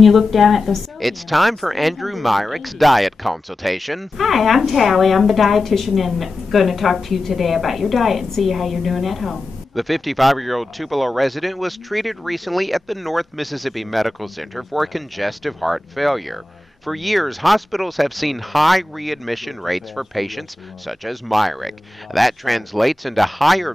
You look down at the It's time for Andrew Myrick's diet consultation. Hi, I'm Tally. I'm the dietitian and going to talk to you today about your diet and see how you're doing at home. The 55 year old Tupelo resident was treated recently at the North Mississippi Medical Center for congestive heart failure. For years, hospitals have seen high readmission rates for patients such as Myrick. That translates into higher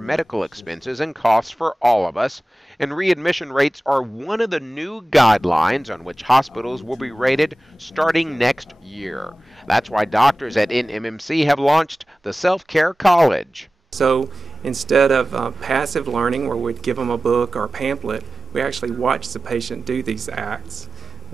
medical expenses and costs for all of us. And readmission rates are one of the new guidelines on which hospitals will be rated starting next year. That's why doctors at NMMC have launched the Self Care College. So instead of uh, passive learning where we'd give them a book or a pamphlet, we actually watch the patient do these acts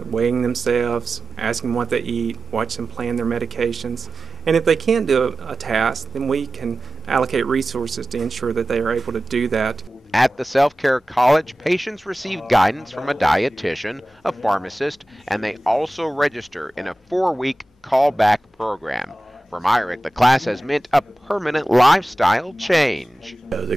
weighing themselves, asking what they eat, watch them plan their medications. And if they can't do a, a task, then we can allocate resources to ensure that they are able to do that. At the Self Care College, patients receive guidance from a dietitian, a pharmacist, and they also register in a four week callback program. For Myrick, the class has meant a permanent lifestyle change. The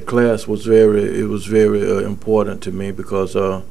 class was very, it was very uh, important to me because uh,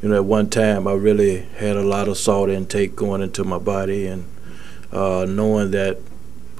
you know, at one time I really had a lot of salt intake going into my body, and uh, knowing that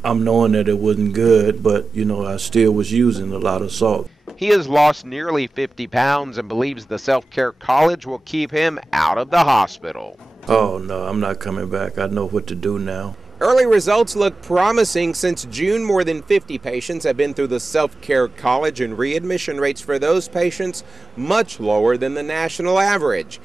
I'm knowing that it wasn't good, but you know, I still was using a lot of salt. He has lost nearly 50 pounds and believes the Self Care College will keep him out of the hospital. Oh no, I'm not coming back. I know what to do now. Early results look promising. Since June, more than 50 patients have been through the Self Care College, and readmission rates for those patients much lower than the national average.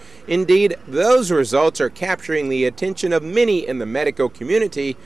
Indeed, those results are capturing the attention of many in the medical community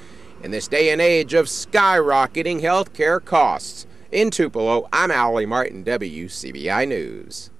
in this day and age of skyrocketing health care costs. In Tupelo, I'm Allie Martin, WCBI News.